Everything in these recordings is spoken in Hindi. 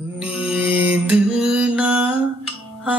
नींद ना आए।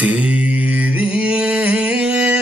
तेरे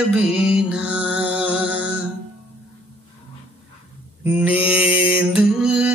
बिना नींद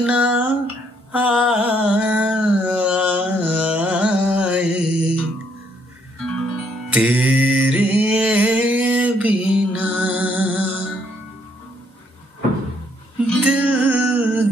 ना आए। तेरे बिना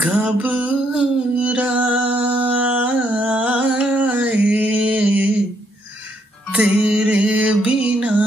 घबराए तेरे बिना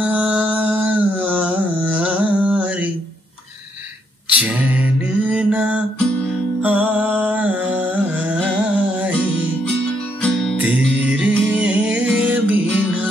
रे चैन ना आए तेरे बिना।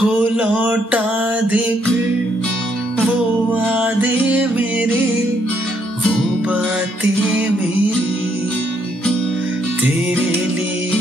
हो लौटा दे फिर बातें मेरी, तेरे लिए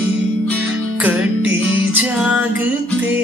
कटी जागते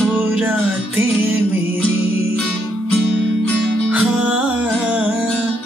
वो रातें मेरी। हाँ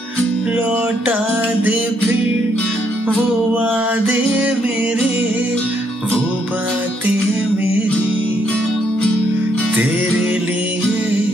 लौटा दे फिर वो वादे मेरे, वो बातें मेरी। तेरे लिए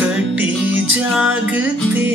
कटी जागते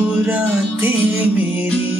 वो रातें मेरी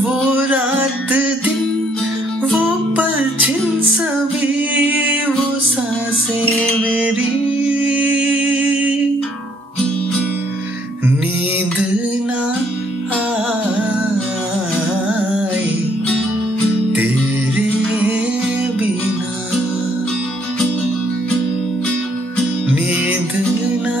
नींद ना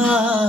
आए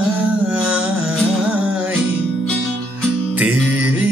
तेरे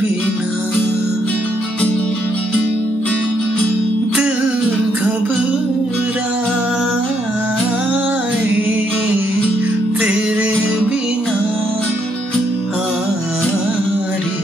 बिना। दिल घबराए तेरे बिना हारे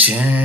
चैन